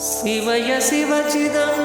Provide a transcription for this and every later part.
ശിവയ ശിവചിതം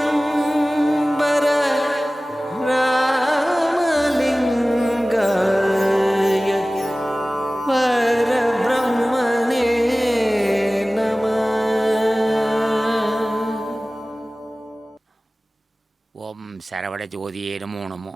ശരവട ജ്യോതിയേലും ഊണമോ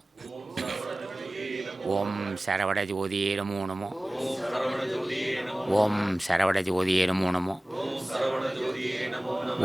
ഓം ശരവട ജ്യോതിയേലും ഊണമോ ഓം ശരവട ജ്യോതിയേലും ഊണമോ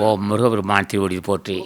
ஓம் முருகபெருமான் திருவடி போற்றி.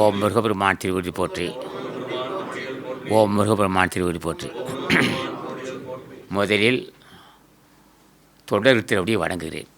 ஓம் முருகபெருமான் திருவடி போற்றி. ஓம் முருகபெருமான் திருவடி போற்றி. முதலில் தொடர் திருவடியை வணங்குகிறேன்.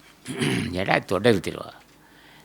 ஏடா தொடர் திருவா?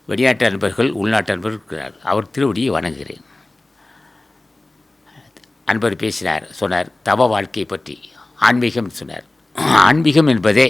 வெளிநாட்டு அன்பர்கள் உள்நாட்டு அன்பர்கள் இருக்கிறார். அவர் திருவடியை வணங்குகிறேன். அன்பர் பேசினார் சொன்னார் தவ வாழ்க்கையை பற்றி ஆன்மீகம் சொன்னார். ஆன்மீகம் என்பதே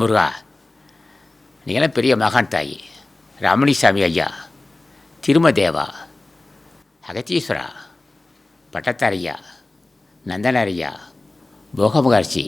முருகா. நீங்களாம் பெரிய மகான் தாயி. ரமணிசாமி ஐயா. திருமதேவா. அகத்தீஸ்வரா. பட்டத்தாரையா நந்தனாரையா போகமகாட்சி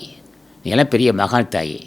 நீங்களாம் பெரிய மகான் தாயி.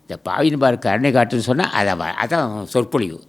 இந்த பாவின் பாரு கருணை காட்டுன்னு சொன்னால் அதை அதான் சொற்பொழிவு.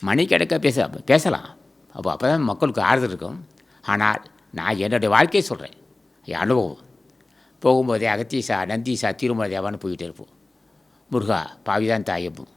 மணிக்கணக்காக பேச பேசலாம். அப்போ அப்போ தான் மக்களுக்கு ஆறுதல் இருக்கும். ஆனால் நான் என்னுடைய வாழ்க்கையை சொல்கிறேன் என் அனுபவம். போகும்போதே அகத்தீசா நந்தீசா திருமலை தேவான்னு போயிட்டு இருப்போம். முருகா பாவிதான் தாயப்பும்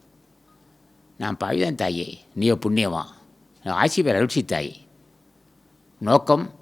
நான் பாவிதான் தாயே நீயோ புண்ணியமா? நான் ஆட்சி பேர் அருட்சி தாயே. நோக்கம்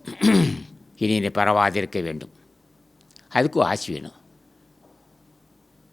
இனி நீ பரவாதிருக்க வேண்டும். அதுக்கும் ஆட்சி வேணும்.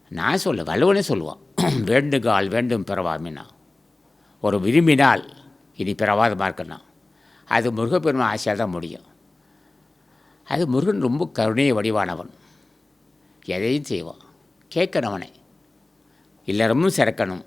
நான் சொல்ல வள்ளுவனே சொல்லுவான் வேண்டுகால் வேண்டும் பிறவாமினா ஒரு விரும்பினால் இனி பிறவாதமாக இருக்கணும் அது முருகப்பெருமான் ஆசையால் தான் முடியும். அது முருகன் ரொம்ப கருணைய வடிவானவன். எதையும் செய்வான். கேட்கணும் இல்லறமும் சிறக்கணும்.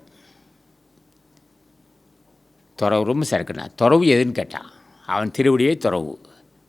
துறவரும் சிறக்கணும் துறவு எதுன்னு கேட்டான் அவன் திருவடியே துறவு.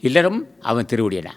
இல்லறம் அவன் திருவடியடா.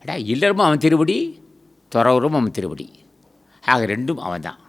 அடா இல்லறமும் அவன் திருவடி துறவரும் அவன் திருவடி. ஆக ரெண்டும் அவன் தான்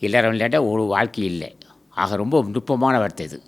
இல்லறம் இல்லாட்டா ஒரு வாழ்க்கை இல்லை. ஆக ரொம்ப நுட்பமான வார்த்தை இது.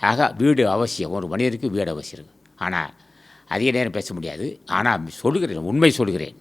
ஆக வீடு அவசியம். ஒரு மனிதருக்கு வீடு அவசியம் ஆனால் அதிக நேரம் பேச முடியாது. ஆனால் சொல்லுகிறேன் உண்மை சொல்கிறேன்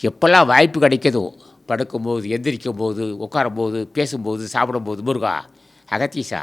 எப்போல்லாம் வாய்ப்பு கிடைக்கிதோ படுக்கும்போது எந்திரிக்கும் போது உட்காரும்போது பேசும்போது சாப்பிடும்போது முருகா அகத்தீசா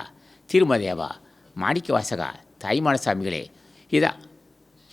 திருமதேவா மாணிக்க வாசகா தாய்மான சாமிகளே இதான்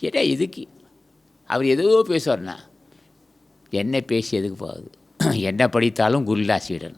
என்ன இதுக்கு? அவர் எதுவோ பேசுவார்னா என்ன பேசி எதுக்கு போகுது? என்ன படித்தாலும் குருலா சீடன்.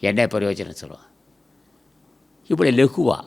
என்ன பிரயோஜனம் சொல்லுவான்? இப்படி லெகுவா.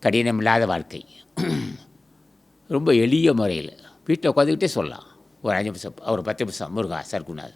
கடினம் இல்லாத வாழ்க்கை. ரொம்ப எளிய முறையில். வீட்டில் உட்காந்துக்கிட்டே சொல்லலாம். ஒரு அஞ்சு நிமிஷம் ஒரு பத்து நிமிஷம் முருகா சர்க்குனார்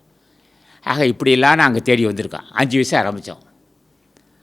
ஆக இப்படியெல்லாம் நாங்கள் தேடி வந்திருக்கோம். அஞ்சு வயசு ஆரம்பித்தோம்.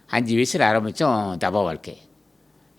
அஞ்சு வயசில் ஆரம்பித்தோம் தபா வாழ்க்கை.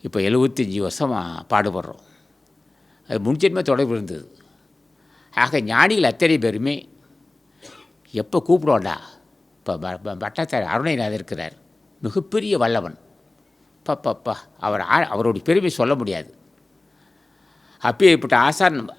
இப்போ எழுபத்தஞ்சி வருஷமாக பாடுபடுறோம். அது முன்ஜென்ம தொடர்பு இருந்தது. ஆக ஞானிகள் அத்தனை பேருமே எப்போ கூப்பிடுவாண்டா? இப்போ பட்டத்தார் அருணைநாதர் இருக்கிறார். மிகப்பெரிய வல்லவன். பப்பப்பா அவர் ஆ- அவருடைய பெருமை சொல்ல முடியாது. அப்பேற்பட்ட ஆசான்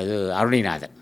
இது அருணைநாதன்.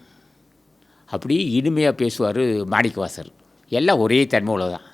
அப்படியே இனிமையாக பேசுவார் மாணிக்கவாசர். எல்லாம் ஒரே தன்மை உள்ளதான்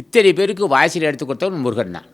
இத்தனை பேருக்கு வாசியில் எடுத்து கொடுத்தவன் முருகன் தான்.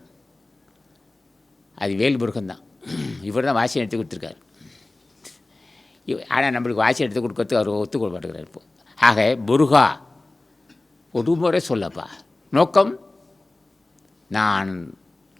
அது வேல் முருகன் தான். இவர் தான் வாசியை எடுத்து கொடுத்துருக்காரு. ஆனால் நம்மளுக்கு வாசி எடுத்து கொடுக்கறதுக்கு அவர் ஒத்துக்கொள்ள மாட்டேங்கிறார் இப்போ. ஆக முருகா ஒரு முறை சொல்லப்பா நோக்கம் நான்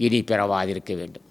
இனி பிறவாதிருக்க வேண்டும்.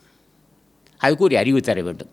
அதுக்கு ஒரு அறிவு தர வேண்டும்.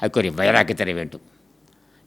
அதுக்கு ஒரு வயலாக்கி தர வேண்டும்.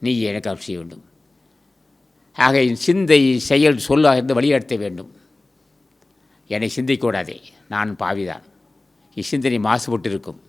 நீ எனக்கு அருள் செய்ய வேண்டும். ஆக சிந்தை செயல் சொல்லாக இருந்து வழிநடத்த வேண்டும். என்னை சிந்திக்கூடாதே நான் பாவிதான். இச்சிந்தனை மாசுபட்டு இருக்கும்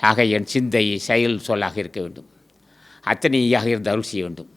ஆக என் சிந்தை செயல் சொல்லாக இருக்க வேண்டும். அத்தனையாக இருந்து அருள் செய்ய வேண்டும்.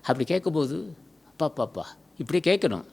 அப்படி கேட்கும்போது அப்பா பாப்பா இப்படி கேட்கணும்.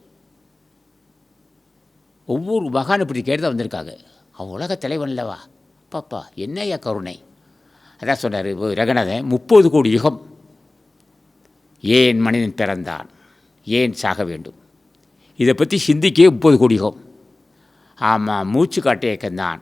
ஒவ்வொரு மகான் இப்படி கேட்டு தான் வந்திருக்காங்க. அவன் உலக தலைவன் இல்லவா பாப்பா என்னையா கருணை? அதான் சொன்னார் ரகநாதன் முப்பது கோடி யுகம். ஏன் மனிதன் பிறந்தான்? ஏன் சாக வேண்டும்? இதை பற்றி சிந்திக்கே முப்பது கோடிகம் ஆமாம் மூச்சு காட்டு ஏக்கம்தான்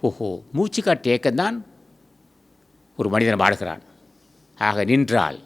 ஓஹோ மூச்சு காட்டு ஏக்கம்தான் ஒரு மனிதன் வாடுகிறான் ஆக நின்றால்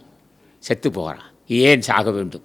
செத்து போகிறான். ஏன் சாக வேண்டும்?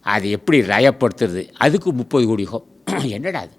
அது எப்படி லயப்படுத்துறது அதுக்கு முப்பது கோடிகம் என்னடா அது?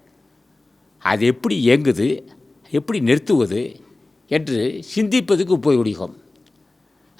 அது எப்படி இயங்குது? எப்படி நிறுத்துவது? என்று சிந்திப்பதுக்கு முப்பது கோடிகம்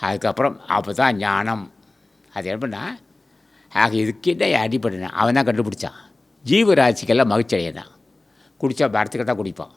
அதுக்கப்புறம் அப்போ தான் ஞானம். அது என்ன ஆக இதுக்கிட்ட என்ன அவன் தான் கண்டுபிடிச்சான். ஜீவராசிக்கெல்லாம் மகிழ்ச்சியடைய தான் குடித்தா மரத்துக்கிட்ட தான் குடிப்பான்.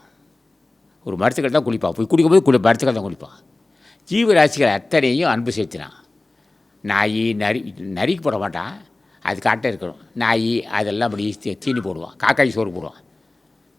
ஒரு மரத்துக்கிட்ட தான் குளிப்பான். போய் குடிக்கும்போது குடி மரத்துக்கிட்ட தான் குளிப்பான். ஜீவராசிகள் அத்தனையும் அன்பு செலுத்தினான். நாய் நரி நரிக்கு போட மாட்டான். அது காட்டை இருக்கணும். நாய் அதெல்லாம் அப்படி தீனி போடுவான். காக்காய் சோறு போடுவான்.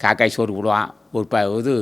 காக்காய் சோறு போடுவான். ஒரு ப இது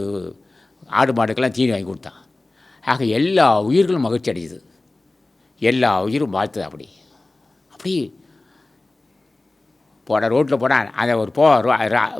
ஆடு மாடுக்கெல்லாம் தீனி வாங்கி கொடுத்தான். ஆக எல்லா உயிர்களும் மகிழ்ச்சி அடையுது. எல்லா உயிரும் வாழ்த்துது அப்படி. அப்படி போட ரோட்டில் போனால் அந்த ஒரு போவார்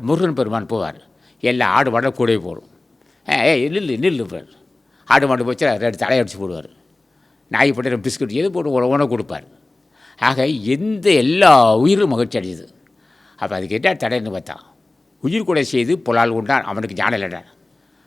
முருகன் பெருமான் போவார். எல்லா ஆடு மாடும் கூடவே போடும். ஏ நில்லு நில்லு பார் ஆடு மாடு போச்சு ரெண்டு தலையடிச்சு போடுவார். நாய் போட்டு பிஸ்கட் எது போட்டு உணவு கொடுப்பார். ஆக எந்த எல்லா உயிரும் மகிழ்ச்சி அடையுது. அப்போ அதுக்கு என்ன தடைன்னு பார்த்தா உயிர் கொலை செய்து புலால் உண்டான் அவனுக்கு ஞானம் இல்லைடா.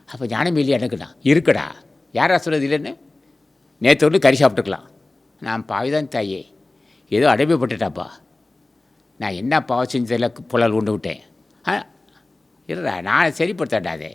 அப்போ ஞானம் இல்லையா எனக்குண்ணா இருக்குடா. யாரா சொல்கிறது இல்லைன்னு? நேற்று வந்து கறி சாப்பிட்டுக்கலாம். நான் பாவிதான் தாயே. ஏதோ அடைமைப்பட்டுட்டாப்பா நான் என்ன பாவம் செஞ்சதில் புலல் உண்டு விட்டேன். ஆ இருடா நான் சரிப்படுத்தாண்டா அதே.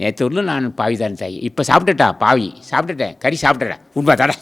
நேற்று ஒன்று நான் பாவி தான் தாய். இப்போ சாப்பிட்டுட்டா பாவி. சாப்பிட்டுட்டேன். கறி சாப்பிட்டுடா உண்மை தாடா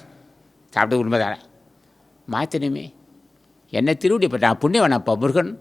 சாப்பிட்டு உண்மை தாடா மாற்றணுமே என்ன திருவிடி இப்போ நான் புண்ணியவானாப்பா முருகன்.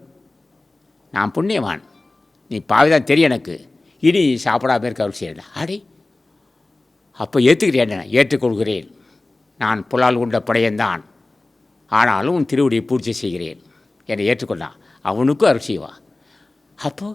நான் புண்ணியவான். நீ பாவி தான் தெரியும் எனக்கு. இனி சாப்பிடாம இருக்க அவள் செய்யலாம் அடே அப்போ ஏற்றுக்கிறேன் ஏற்றுக்கொள்கிறேன். நான் புலால் உண்ட படையன்தான். ஆனாலும் உன் திருவடியை பூர்த்தி செய்கிறேன். என்னை ஏற்றுக்கொண்டான் அவனுக்கும் அருள் செய்வான் அப்போ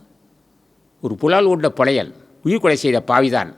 ஒரு புலால் உண்ட படையல் உயிர் கொலை செய்த பாவிதான்.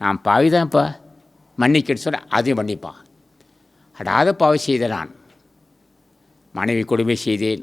நான் பாவிதான்ப்பா மன்னிக்கன்னு சொன்ன அதையும் மன்னிப்பான் அடாத பாவி செய்த நான். மனைவி கொடுமை செய்தேன்.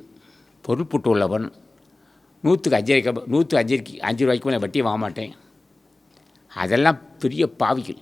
பொருள்புட்டு உள்ளவன் நூற்றுக்கு அஞ்சரிக்க நூற்று அஞ்சரிக்கு அஞ்சு ரூபாய்க்கு மேலே வட்டி வாங்க மாட்டேன். அதெல்லாம் பெரிய பாவிகள்.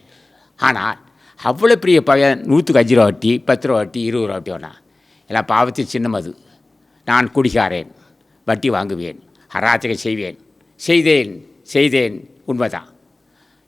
ஆனால் அவ்வளோ பெரிய பையன் நூற்றுக்கு அஞ்சு ரூபா வட்டி பத்து ரூபா வட்டி இருபது ரூபா வட்டி வேணாம் எல்லாம் பாவத்தில் சின்னம் அது. நான் குடிகாரேன் வட்டி வாங்குவேன் அராஜகம் செய்வேன். செய்தேன் செய்தேன் உண்மைதான்.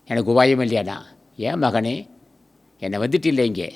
எனக்கு உபாயம் இல்லையாண்ணா? ஏன் மகனே? என்னை வந்துட்டு இல்லை இங்கே.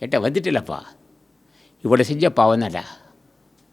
என்கிட்ட வந்துட்டு இல்லைப்பா. இவ்வளோ செஞ்ச பாவம் தான்டா.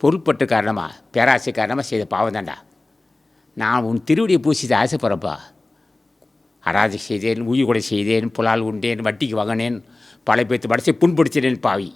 பொருட்பட்டு காரணமாக பேராசை காரணமாக செய்த பாவம் தான்டா. நான் உன் திருவடியை பூசித ஆசைப்பட்றப்பா. அராஜி செய்தேன் உயிர் கொலை செய்தேன் புலால் உண்டேன் வட்டிக்கு வாங்கினேன் பல பேர்த்து மனசை புண்படுத்தினேன் பாவி.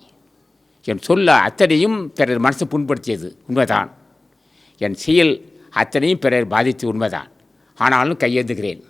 என் சொல்ல அத்தனையும் பிறர் மனசை புண்படுத்தியது உண்மைதான். என் செயல் அத்தனையும் பிறர் பாதித்து உண்மைதான். ஆனாலும் கையேந்துகிறேன்.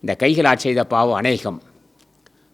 இந்த கைகளால் செய்த பாவம் அநேகம்.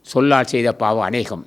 சொல்லால் செய்த பாவம் அநேகம்.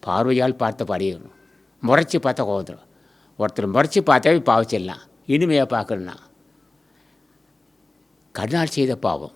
பார்வையால் பார்த்த படியணும் முறைச்சி பார்த்தா கோபத்தில் ஒருத்தர் முறைச்சி பார்த்தாவே பாவச்சிடலாம் இனிமையாக பார்க்கணுன்னா கர்ணால் செய்த பாவம்.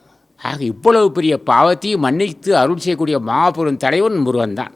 ஆக இவ்வளவு பெரிய பாவத்தையும் மன்னித்து அருள் செய்யக்கூடிய மாபெரும் தலைவன் முருகன் தான்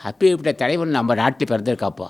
அப்பேற்பட்ட தலைவன் நம்ம நாட்டில் பிறந்திருக்காப்பா.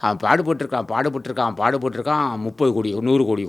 அவன் பாடுபட்டிருக்கான் பாடுபட்டிருக்கான் பாடுபட்டிருக்கான். முப்பது கோடியும் நூறு கோடி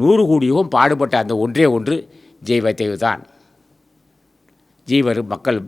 நூறு கோடியும் பாடுபட்ட அந்த ஒன்றே ஒன்று ஜெய்வ தான். ஜீவர் மக்கள்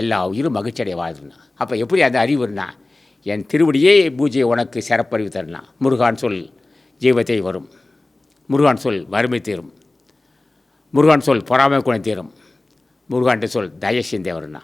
எல்லா உயிரும் மகிழ்ச்சியடைய வாழ்துனா அப்போ எப்படி அந்த அறிவுனா என் திருவடியே பூஜை உனக்கு சிறப்பறிவு தரலாம். முருகான் சொல் ஜீவத்தை வரும். முருகான் சொல் வறுமை தீரும். முருகன் சொல் பொறாமை குணம் தீரும். முருகன்ட்டு சொல் தயசிந்தேவருண்ணா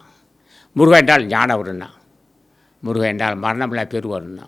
முருகன் என்றால் ஞானவருண்ணா. முருகன் என்றால் மரணமில்லா பெறுவருண்ணா.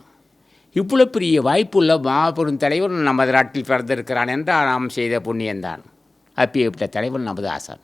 இவ்வளோ பெரிய வாய்ப்புள்ள மாபெரும் தலைவர் நமது நாட்டில் பிறந்திருக்கிறான் என்றால் நாம் செய்த புண்ணியந்தான். அப்பியப்பட்ட தலைவன் நமது ஆசான்.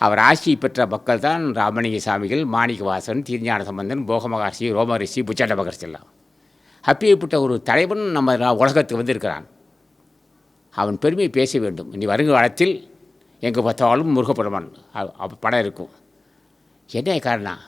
அவர் ஆட்சி பெற்ற மக்கள் தான் ராமலிங்க சாமிகள் மாணிக்கவாசன் திருஞான சம்பந்தன் போகமகாசி ரோமரிஷி புச்சண்ட மகர்ஷி எல்லாம் அப்பியப்பட்ட ஒரு தலைவன் நம்ம உலகத்துக்கு வந்திருக்கிறான். அவன் பெருமை பேச வேண்டும். இனி வருங்காலத்தில் எங்கே பார்த்தாலும் முருகப்பெருமான் படம் இருக்கும். என்ன காரணம்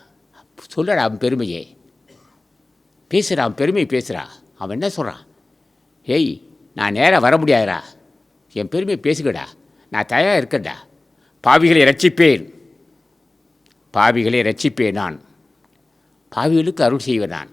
சொல்லடா அவன் பெருமையே. பேசுகிறா அவன் பெருமையை பேசுகிறா அவன் என்ன சொல்கிறான் ஏய் நான் நேராக வர முடியாதுடா. என் பெருமையை பேசுகடா நான் தயாராக இருக்கேன்டா. பாவிகளை ரட்சிப்பேன். பாவிகளை ரட்சிப்பேன் நான். பாவிகளுக்கு அருள் செய்வேன் நான்.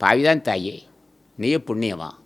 பாவிதான் தாயே. நீயே புண்ணியவான்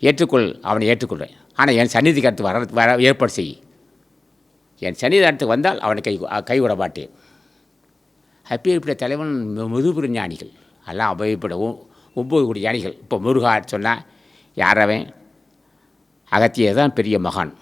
ஏற்றுக்கொள் அவனை ஏற்றுக்கொள்வேன் ஆனால் என் சந்நிதிக்கு அடுத்து வர வர ஏற்பாடு செய். என் சந்நிதி அடுத்து வந்தால் அவனை கை கைவிட மாட்டேன். அப்பேற்பட்ட தலைவன் மு- முதுபெரும் ஞானிகள். எல்லாம் அபயப்படவும் ஒம்பது கோடி ஞானிகள். இப்போ முருகா சொன்னால் யாரவன் அகத்தியர் தான் பெரிய மகான்.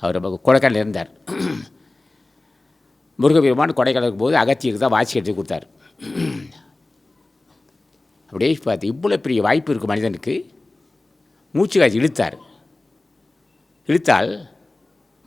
அவர் கொடைக்கானல் இருந்தார். முருகபெருமான் கொடைக்கானலுக்கு போது அகத்தியருக்கு தான் வாசி எடுத்து கொடுத்தாரு. அப்படியே பார்த்து இவ்வளோ பெரிய வாய்ப்பு இருக்குது மனிதனுக்கு. மூச்சு காய்ச்சி இழுத்தார். இழுத்தால்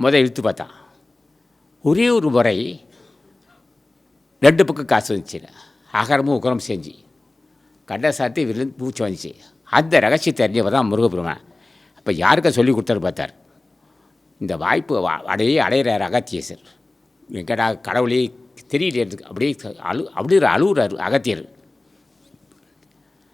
முத இழுத்து பார்த்தான் ஒரே ஒரு முறை ரெண்டு பக்கம் காசு வந்துச்சு. அகரமும் உக்கரம் செஞ்சு கண்ட சாத்தி விருந்து பூச்சி வந்துச்சு. அந்த ரகசியத்தை அறிஞ்சவர் தான் முருகப்பெருமான். அப்போ யாருக்க சொல்லி கொடுத்தாரு பார்த்தார். இந்த வாய்ப்பு அடையே அடையிறார் அகத்தியசர் எங்கடா கடவுளே தெரியல அப்படியே அழு அப்படியே அழுகுறாரு அகத்தியர்.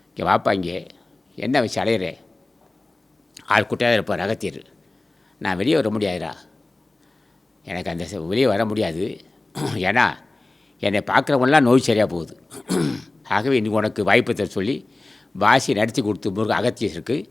இங்கே வாப்பா இங்கே. என்ன வச்சு அலையிறேன் ஆள் குட்டையாக இருப்பார் அகத்தியர். நான் வெளியே வர முடியாதுடா. எனக்கு அந்த வெளியே வர முடியாது. ஏன்னா என்னை பார்க்குறவங்களாம் நோய் சரியாக போகுது. ஆகவே இன்னைக்கு உனக்கு வாய்ப்பு தர சொல்லி வாசி நடத்தி கொடுத்து முருக இருக்குது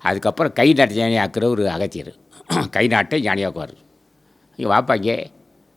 அதுக்கப்புறம் கை நாட்டு ஞானியாக்குற ஒரு அகத்தியர். கை நாட்டை ஞானியாக்குவார் இங்கே வாப்பாங்க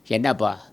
என்னப்பா?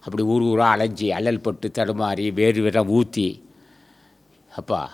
அப்படி ஊர் ஊராக அலைஞ்சி அல்லல் பட்டு தடுமாறி வேறு வேறாக ஊற்றி அப்பா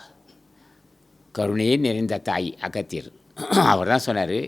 கருணையே நிறைந்த தாய் அகத்தியர். அவர் தான் சொன்னார்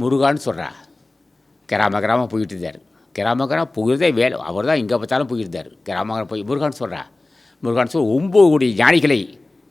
முருகான்னு சொல்கிறா கிராம கிராமம் போயிட்டு இருந்தார். கிராம கிராமம் போகிறதே வேலை. அவர் தான் எங்கே பார்த்தாலும் போயிட்டு இருந்தார். கிராம கிராமம் போய் முருகான்னு சொல்கிறா முருகான்னு சொல் ஒம்பது கோடி ஞானிகளை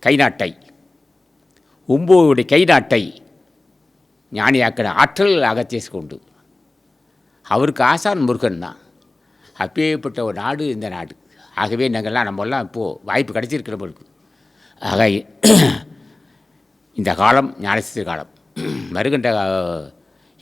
கை நாட்டை ஒம்பது கோடி கை நாட்டை ஞானியாக்கின ஆற்றல் அகத்தியருக்கு கொண்டு. அவருக்கு ஆசான் முருகன் தான். அப்பேற்பட்ட ஒரு நாடு இந்த நாடு. ஆகவே நாங்கள்லாம் நம்மெல்லாம் இப்போது வாய்ப்பு கிடைச்சிருக்கு நம்மளுக்கு ஆக இந்த காலம் ஞானசித்திர காலம். வருகின்ற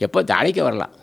எப்போ தாழைக்க வரலாம்?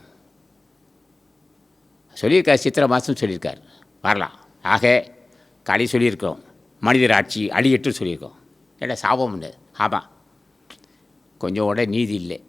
சொல்லியிருக்கார் சித்திரை மாதம் சொல்லியிருக்கார். வரலாம். ஆக கடை சொல்லியிருக்கோம் மனிதர் ஆட்சி அடியட்டு சொல்லியிருக்கோம் ஏடா சாபம் இல்லை ஆமாம் கொஞ்சம் கூட நீதி இல்லை.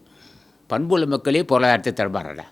பண்புள்ள மக்களே பொருளாதாரத்தை தடுமாறடா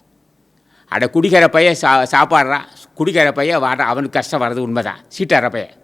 அட குடிக்கிற பையன் சா சாப்பாடுறான் குடிக்கிற பையன் வாடுறான் அவனுக்கு கஷ்டம் வர்றது உண்மைதான். சீட்டார பையன்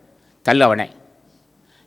தள்ளு அவனை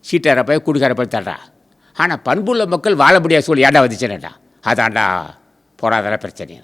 சீட்டார பையன் குடிக்கிற பையன் தள்ளுறான். ஆனால் பண்புள்ள மக்கள் வாழ முடியாத சூழல் ஏண்டா வந்துச்சுனேடா அதாண்டா பொருளாதார பிரச்சனை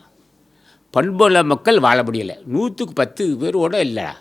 பண்புள்ள மக்கள் வாழ முடியலை நூற்றுக்கு பத்து பேரோட இல்லைடா.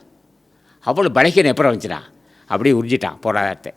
அவ்வளோ பலகீனம் எப்பறம் வந்துச்சுடா? அப்படியே உறிஞ்சிட்டான் பொருளாதாரத்தை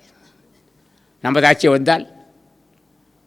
நம்ம தாட்சி வந்தால்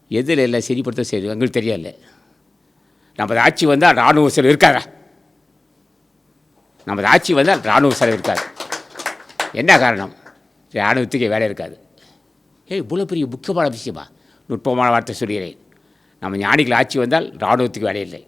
எதில் இல்லை சரிப்படுத்த செய்து எங்களுக்கு தெரியல நமது ஆட்சி வந்தால் இராணுவ செலவு இருக்காதா? நமது ஆட்சி வந்தால் இராணுவ செலவு இருக்காது. என்ன காரணம்? இராணுவத்துக்கே வேலை இருக்காது. ஏய் இவ்வளோ பெரிய முக்கியமான விஷயமா? நுட்பமான வார்த்தை சொல்கிறேன். நம்ம ஞானிகள் ஆட்சி வந்தால் இராணுவத்துக்கு வேலை இல்லை.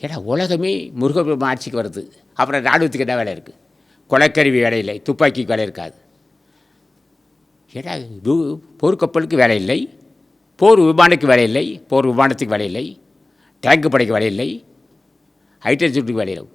ஏன்னா உலகமே முருகபெருமா ஆட்சிக்கு வருது. அப்புறம் இராணுவத்துக்கு என்ன வேலை இருக்குது கொலைக்கருவி வேலை இல்லை துப்பாக்கிக்கு வேலை இருக்காது. ஏன்னா போர்க்கப்பலுக்கு வேலை இல்லை போர் விமானத்துக்கு வேலை இல்லை போர் விமானத்துக்கு வேலை இல்லை டேங்கு படைக்கு வேலை இல்லை ஹைட்ரஜனுக்கு வேலை இல்லை.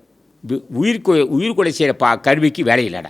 வி- உயிர் உயிர் கொலை செய்கிற பா கருவிக்கு வேலை இல்லைடா.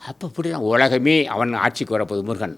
அப்போ இப்படி தான் உலகமே அவன் ஆட்சிக்கு வரப்போகுது முருகன்.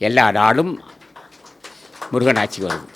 எல்லா நாடும் முருகன் ஆட்சிக்கு வருது.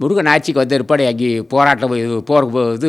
முருகன் ஆட்சிக்கு வந்த பிற்பாடு அங்கே போராட்டம் இது போருக்கு இது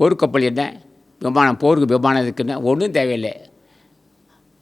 போர்க்கப்பல் என்ன? விமானம் போருக்கு விமானம் இருக்குன்னு ஒன்றும் தேவையில்லை.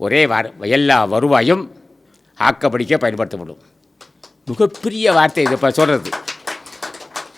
ஒரே வார எல்லா வருவாயும் ஆக்கப்படிக்க பயன்படுத்தப்படும். மிகப்பெரிய வார்த்தை இது இப்போ சொல்கிறது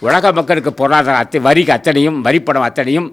உலக மக்களுக்கு பொருளாதார அத்தை வரிக்கு அத்தனையும் வரிப்படம் அத்தனையும்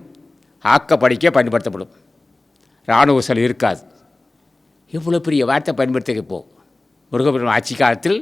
ஆக்கப்படிக்க பயன்படுத்தப்படும். இராணுவ செலவு இருக்காது. இவ்வளோ பெரிய வார்த்தை பயன்படுத்த இப்போ. முருகபெருமான் ஆட்சி காலத்தில்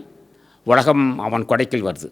உலகம் அவன் கொடைக்கில் வருது.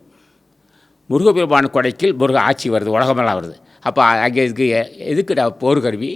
முருகபெருமான் கொடைக்கில் முருக ஆட்சி வருது உலகமெல்லாம் வருது. அப்போ அங்கே இதுக்கு எதுக்குடா போர்கருவி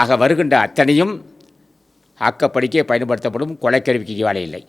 ஆக வருகின்ற அத்தனையும் ஆக்கப்படிக்கே பயன்படுத்தப்படும் கொலைக்கருவிக்கு வேலை இல்லை.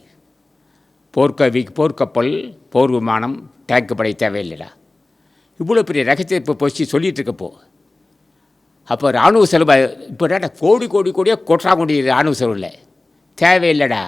போர்க்கருவி போர்க்கப்பல் போர் விமானம் டேங்க் படை தேவையில்லைடா. இவ்வளோ பெரிய ரகத்தை இப்போ பொசி சொல்லிகிட்டு இருக்கப்போ அப்போ இராணுவ செலவு இப்போ என்னடா கோடி கோடி கோடியாக கொட்டாங்குடி இராணுவ செலவு இல்லை தேவையில்லைடா.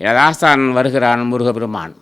ராசான் வருகிறான் முருகபெருமான்.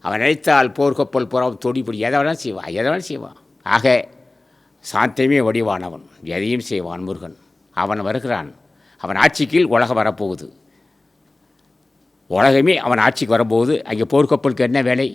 அவன் நினைத்தால் போர்க்கப்பல் புறம் தொடிப்படி எதை வேணாலும் செய்வான் எதை வேணாலும் செய்வான். ஆக சாந்தமே அவன். எதையும் செய்வான் முருகன். அவன் வருகிறான். அவன் ஆட்சிக்கீழ் உலகம் வரப்போகுது. உலகமே அவன் ஆட்சிக்கு வரும்போது அங்கே போர்க்கப்பலுக்கு என்ன வேலை?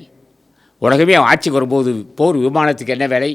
உலகமே அவன் ஆட்சிக்கு வரும்போது போர் விமானத்துக்கு என்ன வேலை?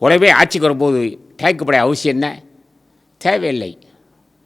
உலகமே ஆட்சிக்கு வரும்போது டேங்க் படை அவசியம் என்ன? தேவையில்லை.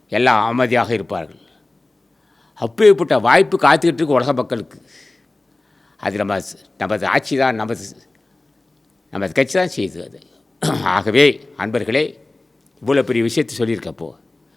எல்லாம் அமைதியாக இருப்பார்கள். அப்பேற்பட்ட வாய்ப்பு காத்துக்கிட்டு இருக்கு உலக மக்களுக்கு. அது நம்ம நமது ஆட்சி தான் நமது நமது கட்சி தான் செய்யுது அது. ஆகவே அன்பர்களே இவ்வளோ பெரிய விஷயத்தை சொல்லியிருக்கப்போ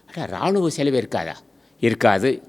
ஆனால் இராணுவ செலவு இருக்காதா? இருக்காது.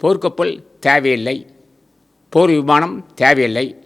போர்க்கப்பல் தேவையில்லை. போர் விமானம் தேவையில்லை.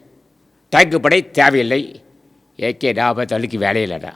டேங்கு படை தேவையில்லை. ஏகே டாப தள்ளிக்கு வேலையில்லடா.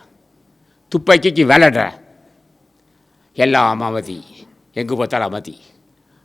துப்பாக்கிக்கு வேலைடா. எல்லாம் அமைதி. எங்கே பார்த்தாலும் அமைதி.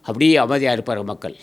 அப்படியே அமைதியாக இருப்பார் மக்கள்.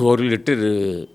ஒரு லிட்டரு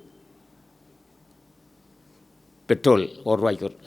பெட்ரோல் ஒரு ரூபாய்க்கு ஒரு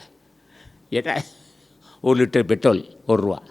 ஏன்னா ஒரு லிட்டர் பெட்ரோல் ஒரு ரூபா.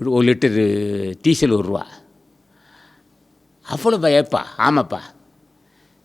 ஒரு ஒரு லிட்டரு டீசல் ஒரு ரூபா. அவ்வளோ ஏப்பா ஆமாப்பா.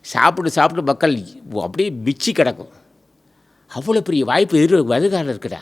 சாப்பிட்டு சாப்பிட்டு மக்கள் அப்படியே மிச்சி கிடக்கும். அவ்வளோ பெரிய வாய்ப்பு எதிர் எதிர்காலம் இருக்குடா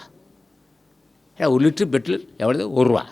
ஏன்னா ஒரு லிட்டர் பெட்ரோல் எவ்வளோ ஒரு ரூபா.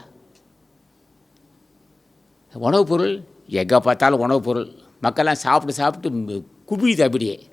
உணவுப் பொருள் எங்கே பார்த்தாலும் உணவுப் பொருள். மக்கள்லாம் சாப்பிட்டு சாப்பிட்டு குவியுது அப்படியே.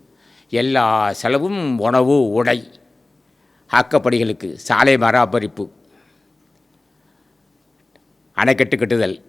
எல்லா செலவும் உணவு உடை ஆக்கப்படிகளுக்கு சாலை மராபரிப்பு. அணைக்கட்டு கட்டுதல்.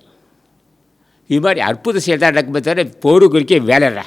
இது மாதிரி அற்புத செயல் தான் நடக்குமே தவிர போருக்குறிக்கே வேலைடா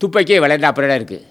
துப்பாக்கியே விளையாண்டா அப்புறம் இருக்குது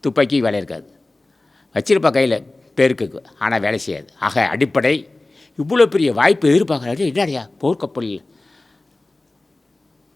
துப்பாக்கி வேலை இருக்காது. வச்சிருப்பா கையில் பேருக்கு ஆனால் வேலை செய்யாது. ஆக அடிப்படை. இவ்வளோ பெரிய வாய்ப்பு எதிர்பார்க்குறாரு என்னடையா? போர்க்கப்பல்.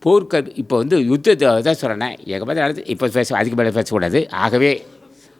போர்க்க இப்போ வந்து யுத்தத்தை தான் சொல்கிறேன் ஏகப்பட்ட பார்த்து நடந்து இப்போ பேச அதுக்கு மேலே பேசக்கூடாது. ஆகவே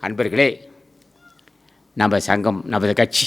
அன்பர்களே நம்ம சங்கம் நமது கட்சி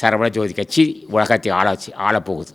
சரவண ஜோதி கட்சி உலகத்தை ஆளாச்சு ஆளப்போகுது.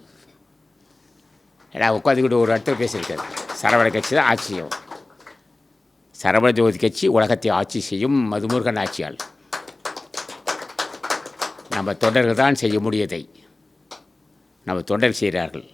ஏன்னா உட்காந்துக்கிட்டு ஒரு இடத்துல பேசியிருக்காரு. சரவண கட்சி தான் ஆட்சியம் செய்யும் சரவண ஜோதி கட்சி உலகத்தை ஆட்சி செய்யும் மதுமுருகன் ஆட்சியால். நம்ம தொண்டர்கள் தான் செய்ய முடியதை. நம்ம தொண்டர் செய்கிறார்கள்.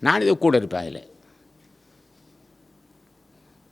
நான் இது கூட இருப்பேன் அதில்.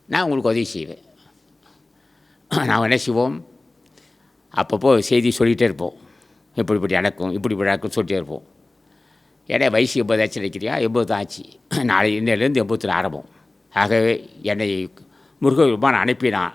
நான் உங்களுக்கு உதவி செய்வேன். நாங்கள் என்ன செய்வோம்? அப்பப்போ செய்தி சொல்லிகிட்டே இருப்போம். இப்படி இப்படி நடக்கும் இப்படி இப்படி நடக்கும் சொல்லிட்டே இருப்போம். ஏன்னா வயசு எண்பதாச்சும் நினைக்கிறியா? எண்பது தான் ஆச்சு நாளை இன்னிலேருந்து எண்பத்தில் ஆரம்பம். ஆகவே என்னை முருகபெருமான் அனுப்பினான்.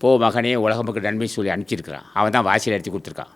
போ மகனே உலக மக்கள் நன்மை சொல்லி அனுப்பிச்சிருக்கிறான். அவன் தான் வாசியில் எடுத்து கொடுத்துருக்கான்.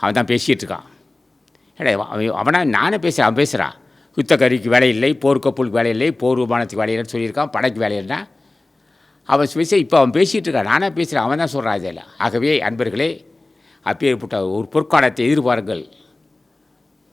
அவன் தான் பேசிகிட்டு இருக்கான். ஏடா அவன் அவனா நானே பேசுகிறேன் அவன் பேசுகிறான் யுத்தக்கரிக்கு வேலை இல்லை போர்க்கப்பலுக்கு வேலை இல்லை போர் விமானத்துக்கு வேலை இல்லைன்னு சொல்லியிருக்கான் படைக்கு வேலை இல்லைன்னா. அவன் பேச இப்போ அவன் பேசிகிட்டு இருக்கான் நானே பேசுகிறேன் அவன் தான் சொல்கிறான் இதில் ஆகவே அன்பர்களே அப்பேற்பட்ட ஒரு பொற்காலத்தை எதிர்பாருங்கள்.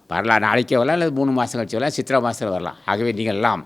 வரலாம் நாளைக்கே வரலாம் இல்லை மூணு மாதம் கழிச்சு வரலாம் சித்திரை மாதத்தில் வரலாம். ஆகவே நீங்கள் எல்லாம்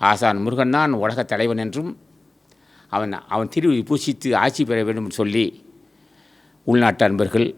ஆசான் முருகன் தான் உலகத் தலைவன் என்றும் அவன் அவன் திருவி பூசித்து ஆட்சி பெற வேண்டும் சொல்லி உள்நாட்டு அன்பர்கள்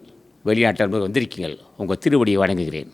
வெளிநாட்டு அன்பர்கள் வந்திருக்கீங்கள். உங்கள் திருவடியை வணங்குகிறேன்.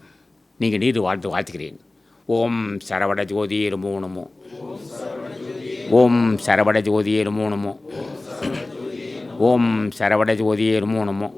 நீங்கள் நீர் வாழ்த்து வாழ்த்துகிறேன். ஓம் சரவண ஜோதி நமோ ஓம் சரவண ஜோதியே நமோ ஓம் சரவண ஜோதியே நமோ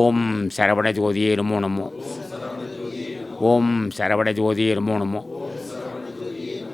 ஓம் சரவண ஜோதியே நமோ ஓம் சரவண ஜோதியே நமோ.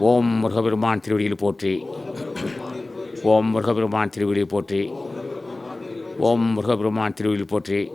ஓம் முருகபெருமான் திருவடியில் போற்றி. ஓம் முருகபெருமான் திருவிழி போற்றி. ஓம் முருகபெருமான் திருவிழி போற்றி.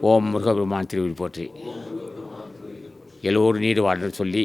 ஓம் முருகபெருமான் திருவிழி போற்றி. எல்லோரும் நீடு வாழ்ந்து சொல்லி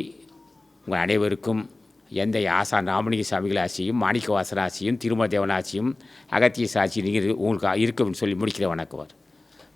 உங்கள் அனைவருக்கும் எந்த ஆசான் ராமலிங்க சாமிகள் ஆட்சியும் மாணிக்கவாசன் ஆசியும் திருமல தேவன் ஆட்சியும் அகத்திய சாட்சி நீங்கள் உங்களுக்கு இருக்கும்னு சொல்லி முடிக்கிற வணக்கம்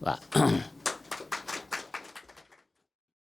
வா.